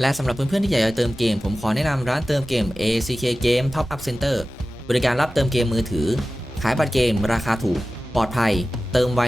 และสำหรับเพื่อนๆที่อยากจะเติมเกม ผมขอแนะนำร้านเติมเกม ACK Game Top Up Center บริการรับเติมเกมมือถือ ขายบัตรเกม ราคาถูก ปลอดภัย เติมไว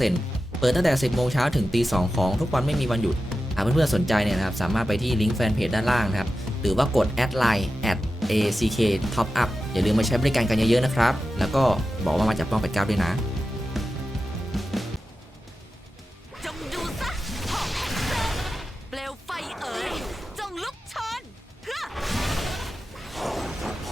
100%เปิดตั้งแต่ 10 โมงเช้าถึงตี 2 ของทุกวันไม่มีวันหยุดหากเพื่อนๆสนใจเนี่ยนะครับสามารถไปที่ลิงก์แฟนเพจด้านล่างนะครับ หรือว่ากดแอดไลน์ at ACK Top Up อย่าลืมมาใช้บริการกันเยอะๆนะครับ แล้วก็บอกว่ามาจากป้องเป็ดเก้าด้วยนะ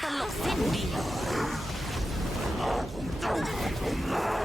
ช่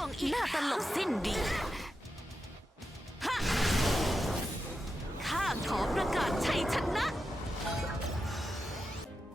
วงอีหน้าตลกสิ้นดี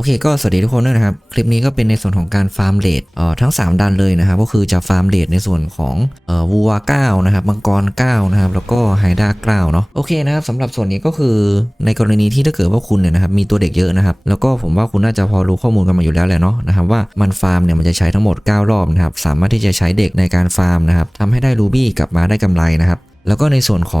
อเคก็สวัสดีทุกคนด้วยนะครับ คลิปนี้ก็เป็นในส่วนของการฟาร์มเลดเอ่อทั้ง 3ดันเลยนะครับ ก็คือจะฟาร์มเลดในส่วนของเอ่อวัว9นะครับมังกร9นะครับแล้วก็ไฮด้า9เนาะโอเคนะครับสำหรับส่วนนี้ก็คือในกรณีที่ถ้าเกิดว่าคุณเนี่ยนะครับมีตัวเด็กเยอะนะครับแล้วก็ผมว่าคุณน่าจะพอรู้ข้อมูลกันมาอยู่แล้วแหละเนาะนะครับว่ามันฟาร์มเนี่ยมันจะใช้ทั้งหมด 9 รอบนะครับสามารถที่จะใช้เด็กในการฟาร์มนะครับทำให้ได้รูบี้กลับมาได้กำไรนะครับ แล้วก็ในส่วนขอ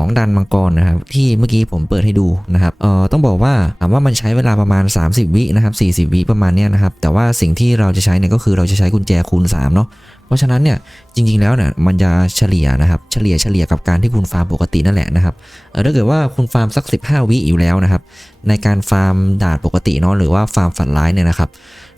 งดันมังกรนะครับที่เมื่อกี้ผมเปิดให้ดูนะครับเอ่อต้องบอกว่าถามว่ามันใช้เวลาประมาณ 30 วินะครับ40 วิประมาณเนี้ยนะครับแต่ว่าสิ่งที่เราจะใช้เนี่ยก็คือเราจะใช้กุญแจคูณ3เนาะเพราะฉะนั้นเนี่ยจริงๆแล้วเนี่ยมันจะเฉลี่ยนะครับเฉลี่ยเฉลี่ยกับการที่คุณฟาร์มปกตินั่นแหละนะครับเออถ้าเกิดว่าคุณฟาร์มสัก 15 วิอยู่แล้วนะครับในการฟาร์มดาดปกติเนาะหรือว่าฟาร์มฝันร้ายเนี่ยนะครับ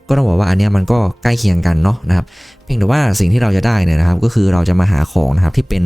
ก็ต้องบอกว่าอันเนี้ยมันก็ใกล้เคียงกันเนาะนะครับ พียงแต่ว่าสิ่งที่เราจะได้เนี่ยนะครับ ก็คือเราจะมาหาของนะครับที่เป็น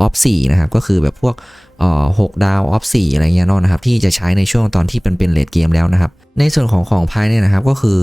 ออฟสี่นะครับ ก็คือแบบพวกเอ่อหกดาวออฟสี่อะไรเงี้ยเนาะนะครับ ที่จะใช้ในช่วงตอนที่เป็นเป็นเลดเกมแล้วนะครับ ในส่วนของของพายเนี่ยนะครับ ก็คือ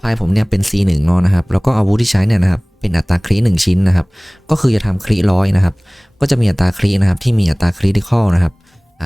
พายผมเนี่ยเป็น C1 เนาะนะครับ แล้วก็อาวุธที่ใช้เนี่ยนะครับเป็นอัตราครีหนึ่งชิ้นนะครับ ก็คือจะทำครีร้อยนะครับ ก็จะมีอัตราครีนะครับที่มีอัตราครีติคอลนะครับ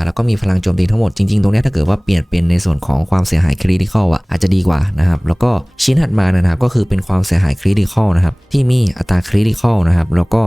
แล้วก็มีพลังโจมตีทั้งหมดจริงๆ ตรงนี้ถ้าเกิดว่าเปลี่ยนเป็นในส่วนของความเสียหายคริติคอลอะอาจจะดีกว่านะครับแล้วก็ชิ้นถัดมานะครับก็คือเป็นความเสียหายคริติคอลนะครับที่มีอัตราคริติคอลนะครับแล้วก็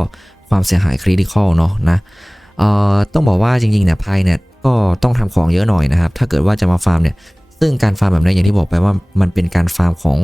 ความเสียหายคริติคอลเนาะนะเอ่อต้องบอกว่าจริงๆเนี่ยไพ่เนี่ยก็ต้องทำของเยอะหน่อยนะครับ ถ้าเกิดว่าจะมาฟาร์มเนี่ย ซึ่งการฟาร์มแบบนี้อย่างที่บอกไปว่ามันเป็นการฟาร์มของ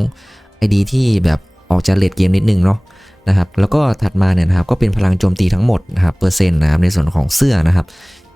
ไอดีที่แบบออกจะเลดเกมนิดนึงเนาะนะครับ แล้วก็ถัดมาเนี่ยนะครับก็เป็นพลังโจมตีทั้งหมดนะครับเปอร์เซ็นต์นะครับในส่วนของเสื้อนะครับ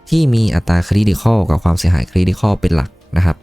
ที่มีอัตราคริติคอลกับความเสียหายคริติคอลเป็นหลักนะครับ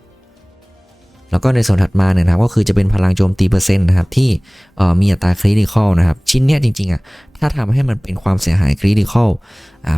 แล้วก็ในส่วนถัดมาเนี่ยนะครับก็คือจะเป็นพลังโจมตีเปอร์เซ็นต์นะครับที่มีอัตราคริติคอลนะครับชิ้นเนี้ยจริงๆอะถ้าทำให้มันเป็นความเสียหายคริติคอล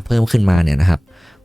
เพิ่มขึ้นมาเนี่ยนะครับ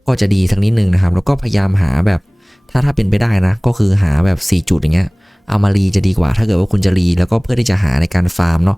ก็จะดีสักนิดนึงนะครับ แล้วก็พยายามหาแบบถ้าถ้าเป็นไปได้นะ ก็คือหาแบบ 4 จุดอย่างเงี้ยเอามารีจะดีกว่า ถ้าเกิดว่าคุณจะรีแล้วก็เพื่อที่จะหาในการฟาร์มเนาะ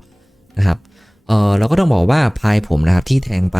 นะครับ เออเราก็ต้องบอกว่าพายผมนะครับที่แทงไป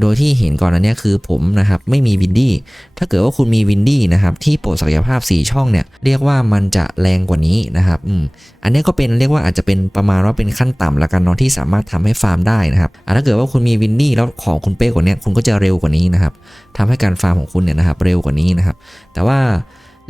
โดยที่เห็นก่อนอันเนี้ยคือผมนะครับไม่มีวินดี้ถ้าเกิดว่าคุณมีวินดี้นะครับที่ปลดศักยภาพ 4 ช่องเนี่ยเรียกว่ามันจะแรงกว่านี้นะครับอืมอันนี้ก็เป็นเรียกว่าอาจจะเป็นประมาณว่าเป็นขั้นต่ำละกันเนาะที่สามารถทำให้ฟาร์มได้นะครับอะถ้าเกิดว่าคุณมีวินดี้แล้วของคุณเป๊ะกว่านี้คุณก็จะเร็วกว่านี้นะครับทำให้การฟาร์มของคุณเนี่ยนะครับเร็วกว่านี้นะครับ แต่ว่า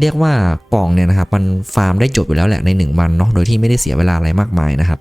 เรียกว่ากล่องเนี่ยนะครับมันฟาร์มได้จบอยู่แล้วแหละใน 1 วันเนาะโดยที่ไม่ได้เสียเวลาอะไรมากมายนะครับ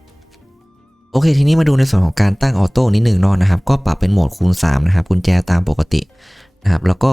โอเค ทีนี้มาดูในส่วนของการตั้งออโต้นิดหนึ่งนอะนะครับ ก็ปรับเป็นโหมดคูณ 3 นะครับกุญแจตามปกตินะครับแล้วก็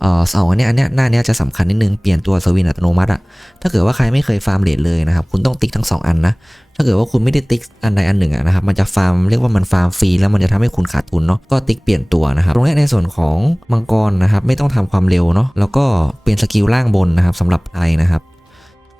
เอ่อสองอันนี้อันนี้หน้าเนี้ยจะสำคัญนิดนึงเปลี่ยนตัวสวินอัตโนมัติอะถ้าเกิดว่าใครไม่เคยฟาร์มเลดเลยนะครับ คุณต้องติ๊กทั้ง 2 อันนะ ถ้าเกิดว่าคุณไม่ได้ติ๊กอันใดอันหนึ่งอะนะครับ มันจะฟาร์มเรียกว่ามันฟาร์มฟรีแล้วมันจะทำให้คุณขาดทุนเนาะก็ติ๊กเปลี่ยนตัวนะครับตรงนี้ในส่วนของมังกรนะครับไม่ต้องทำความเร็วเนาะแล้วก็เป็นสกิลล่างบนนะครับสำหรับไทยนะครับ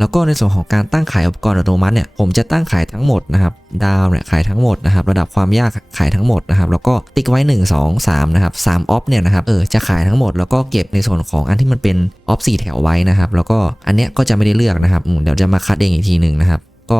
แล้วก็ในส่วนของการตั้งขายอุปกรณ์อัตโนมัติเนี่ยผมจะตั้งขายทั้งหมดนะครับดาวเนี่ยขายทั้งหมดนะครับระดับความยากขายทั้งหมดนะครับแล้วก็ติ๊กไว้ 1 2 3นะครับ3ออฟเนี่ยนะครับเออจะขายทั้งหมดแล้วก็เก็บในส่วนของอันที่มันเป็นออฟ4แถวไว้นะครับแล้วก็อันเนี้ยก็จะไม่ได้เลือกนะครับเดี๋ยวจะมาคัดเองอีกทีหนึ่งนะครับก็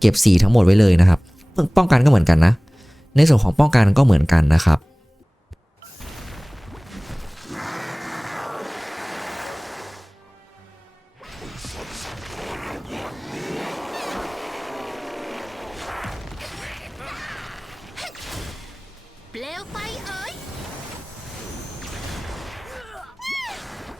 เก็บสีทั้งหมดไว้เลยนะครับป้องกันก็เหมือนกันนะ ในส่วนของป้องกันก็เหมือนกันนะครับ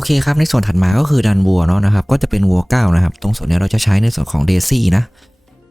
อเคครับในส่วนถัดมาก็คือดันวัวเนาะนะครับก็จะเป็นวัว9นะครับตรงส่วนนี้เราจะใช้ในส่วนของเดซี่นะ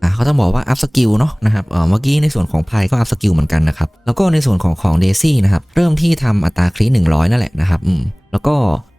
อะเขาต้องบอกว่าอัพสกิลเนาะนะครับเออเมื่อกี้ในส่วนของพายก็อัพสกิลเหมือนกันนะครับแล้วก็ในส่วนของของเดซี่นะครับเริ่มที่ทำอัตราคริ100นั่นแหละนะครับอืมแล้วก็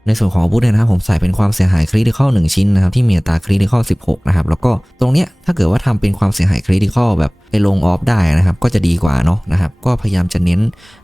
ในส่วนของอาวุธเนี่ยนะครับผมใส่เป็นความเสียหายคริติคอล1ชิ้นนะครับที่มีอัตราคริติคอล16 นะครับ แล้วก็ตรงเนี้ยถ้าเกิดว่าทำเป็นความเสียหายคริติคอลแบบไปลงออฟได้นะครับ ก็จะดีกว่าเนาะนะครับ ก็พยายามจะเน้น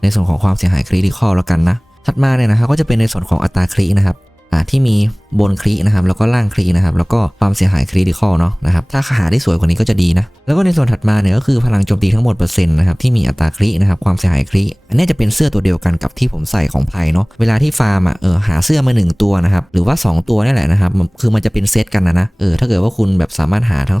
ในส่วนของความเสียหายคริติคอลแล้วกันนะ ถัดมาเนี่ยนะครับก็จะเป็นในส่วนของอัตราครินะครับอ่าที่มี บนคลีนะครับแล้วก็ล่างคลีนะครับแล้วก็ความเสียหายครีดิคอลเนาะนะครับถ้าหาได้สวยกว่านี้ก็จะดีนะแล้วก็ในส่วนถัดมาเนี่ยก็คือพลังโจมตีทั้งหมดเปอร์เซ็นต์นะครับที่มีอัตราคลีนะครับความเสียหายคลีอันนี้จะเป็นเสื้อตัวเดียวกันกับที่ผมใส่ของไพเนาะเวลาที่ฟาร์มอะเออหาเสื้อมา 1 ตัวนะครับหรือว่า 2 ตัวนี่แหละนะครับคือมันจะเป็นเซตกันนะนะเออถ้าเกิดว่าคุณแบบสามารถหาทั้ง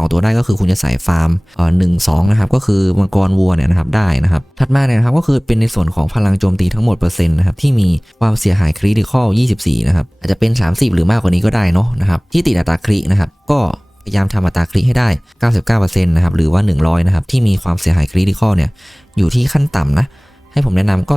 2 ตัวได้ก็คือคุณจะใส่ฟาร์มเอ่อหนึ่งสองนะครับก็คือมังกรวัวเนี่ยนะครับได้นะครับถัดมาเนี่ยนะครับก็คือเป็นในส่วนของพลังโจมตีทั้งหมดเปอร์เซ็นต์นะครับที่มีความเสียหายครีดิคอล24นะครับอาจจะเป็น 30 หรือมากกว่านี้ก็ได้เนาะนะครับที่ติดอัตราครีนะครับ ก็พยายามทำอัตราครีให้ได้ 99%นะครับหรือว่า 100 นะครับ ที่มีความเสียหายครีดิคอลเนี่ยอยู่ที่ขั้นต่ำนะ ให้ผมแนะนำก็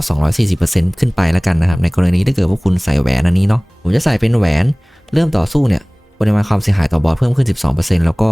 240%ขึ้นไปแล้วกันนะครับ ในกรณีถ้าเกิดว่าคุณใส่แหวนอันนี้เนาะผมจะใส่เป็นแหวนเริ่มต่อสู้เนี่ย ปริมาณความเสียหายต่อบอสเพิ่มขึ้น 12%แล้วก็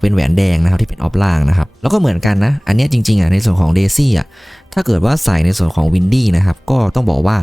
เป็นแหวนแดงนะครับที่เป็นออฟล่างนะครับแล้วก็เหมือนกันนะ อันนี้จริงๆอะในส่วนของเดซี่อะถ้าเกิดว่าใส่ในส่วนของวินดี้นะครับก็ต้องบอกว่า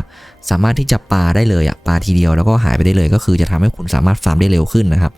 สามารถที่จะปาได้เลยอะปาทีเดียวแล้วก็หายไปได้เลย ก็คือจะทำให้คุณสามารถฟาร์มได้เร็วขึ้นนะครับ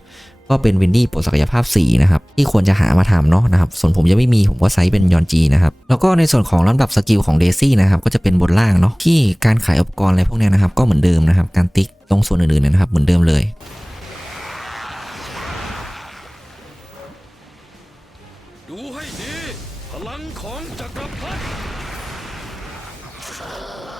ก็เป็นวินดี้ปลดศักยภาพ4นะครับที่ควรจะหามาทำเนาะนะครับส่วนผมยังไม่มีผมก็ไซส์เป็นยอนจีนะครับแล้วก็ในส่วนของลำดับสกิลของเดซี่นะครับก็จะเป็นบนล่างเนาะที่การขายอุปกรณ์อะไรพวกนี้นะครับก็เหมือนเดิมนะครับการติ๊กตรงส่วนอื่นๆนะครับเหมือนเดิมเลย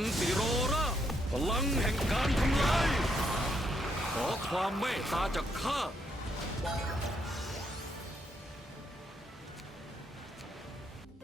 งสิโรราพลังแห่งการทำลาย ขอความเมตตาจากข้า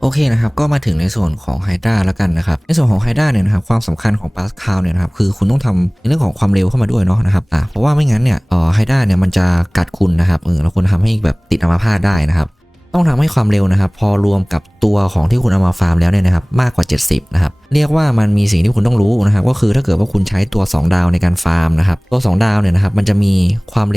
โอเคนะครับ ก็มาถึงในส่วนของไฮด้าแล้วกันนะครับ ในส่วนของไฮด้าเนี่ยนะครับความสำคัญของปาสคาลเนี่ยนะครับคือคุณต้องทำในเรื่องของความเร็วเข้ามาด้วยเนาะนะครับอ่าเพราะว่าไม่งั้นเนี่ยเอ่อไฮด้าเนี่ยมันจะกัดคุณนะครับเออแล้วคุณทำให้แบบติดอัมาพาตได้นะครับ ต้องทำให้ความเร็วนะครับ พอรวมกับตัวของที่คุณเอามาฟาร์มแล้วเนี่ยนะครับมากกว่า 70 นะครับ เรียกว่ามันมีสิ่งที่คุณต้องรู้นะครับ ก็คือถ้าเกิดว่าคุณใช้ตัว 2 ดาวในการฟาร์มนะครับ ตัว 2 ดาวเนี่ยนะครับ มันจะมีความเ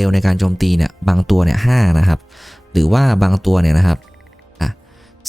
ร็วในการโจมตีเนี่ยบางตัวเนี่ยหนะครับ หรือว่าบางตัวเนี่ยนะครับอะ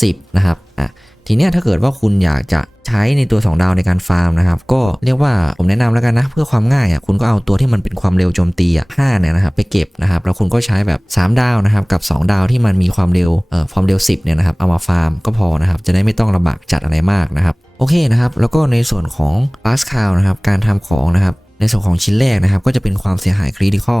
สินะครับอะทีเนี้ยถ้าเกิดว่าคุณอยากจะ ใช้ในตัว 2 ดาวในการฟาร์มนะครับ ก็เรียกว่าผมแนะนำแล้วกันนะ เพื่อความง่ายอะคุณก็เอาตัวที่มันเป็นความเร็วโจมตีอะ5เนี่ยนะครับไปเก็บนะครับแล้วคุณก็ใช้แบบ 3 ดาวนะครับกับ 2 ดาวที่มันมีความเร็วเอ่อความเร็ว 10เนี่ยนะครับเอามาฟาร์มก็พอนะครับจะได้ไม่ต้องลำบากจัดอะไรมากนะครับโอเคนะครับแล้วก็ในส่วนของปาสคาลนะครับการทำของนะครับในส่วนของชิ้นแรกนะครับก็จะเป็นความเสียหายคริติคอล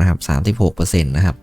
นะครับ36%นะครับ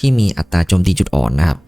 ที่มีอัตราโจมตีจุดอ่อนนะครับ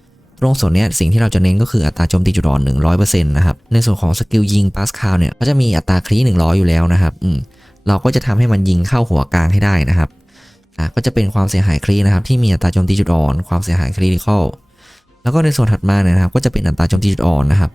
ตรงส่วนนี้สิ่งที่เราจะเน้นก็คืออัตราโจมตีจุดอ่อน100%นะครับ ในส่วนของสกิลยิงปาสคาลเนี่ยก็จะมีอัตราคลี100 อยู่แล้วนะครับอืมเราก็จะทำให้มันยิงเข้าหัวกลางให้ได้นะครับอะก็จะเป็นความเสียหายคลีนะครับที่มีอัตราโจมตีจุดอ่อน ความเสียหายคลีนิคอลแล้วก็ในส่วนถัดมาเนี่ยนะครับ ก็จะเป็นอัตราโจมตีจุดอ่อนนะครับ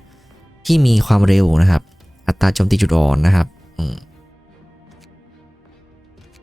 ที่มีความเร็วนะครับ อัตราโจมตีจุดอ่อนนะครับอืม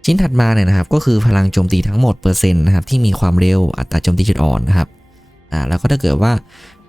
ชิ้นถัดมาเนี่ยนะครับ ก็คือพลังโจมตีทั้งหมดเปอร์เซ็นต์นะครับที่มีความเร็วอัตราโจมตีจุดอ่อนนะครับ อ่าแล้วก็ถ้าเกิดว่า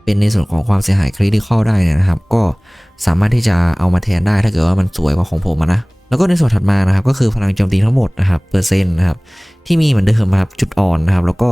เป็นในส่วนของความเสียหายคริติคอลได้นะครับ ก็สามารถที่จะเอามาแทนได้ถ้าเกิดว่ามันสวยกว่าของผมนะแล้วก็ในส่วนถัดมานะครับก็คือพลังโจมตีทั้งหมดนะครับเปอร์เซ็นต์นะครับที่มีเหมือนเดิมนะครับจุดอ่อนนะครับแล้วก็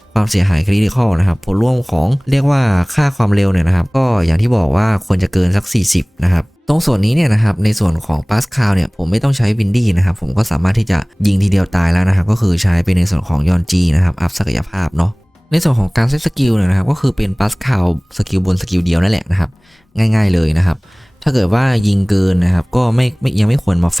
ความเสียหายคริติคอลนะครับผลร่วมของเรียกว่าค่าความเร็วเนี่ยนะครับ ก็อย่างที่บอกว่าควรจะเกินสัก 40 นะครับ ตรงส่วนนี้เนี่ยนะครับในส่วนของปาสคาลเนี่ยผมไม่ต้องใช้วินดี้นะครับ ผมก็สามารถที่จะยิงทีเดียวตายแล้วนะครับ ก็คือใช้ไปในส่วนของยอนจีนะครับอัพศักยภาพเนาะ ในส่วนของการเซตสกิลเนี่ยนะครับก็คือเป็นปัสคาลสกิลบนสกิลเดียวนั่นแหละนะครับ ง่าย ๆเลยนะครับ ถ้าเกิดว่ายิงเกินนะครับ ก็ไม่ไม่ยังไม่ควรมาฟ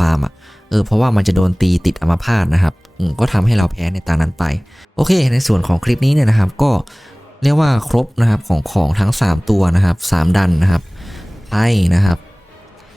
าร์มอะเออเพราะว่ามันจะโดนตีติดอัมพาตนะครับก็ทำให้เราแพ้ในตานั้นไป โอเค ในส่วนของคลิปนี้เนี่ยนะครับ ก็เรียกว่าครบนะครับของของทั้ง 3 ตัวนะครับ 3 ดันนะครับไพ่นะครับ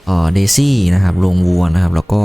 เออเดซี่นะครับลงวัวนะครับ แล้วก็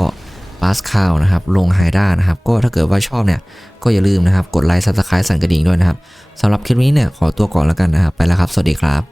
ปาสคาลนะครับลงไฮด้านะครับก็ถ้าเกิดว่าชอบเนี่ยก็อย่าลืมนะครับกดไลค์ซับสไครต์สั่นกระดิ่งด้วยนะครับสำหรับคลิปนี้เนี่ยขอตัวก่อนแล้วกันนะครับไปแล้วครับ สวัสดีครับ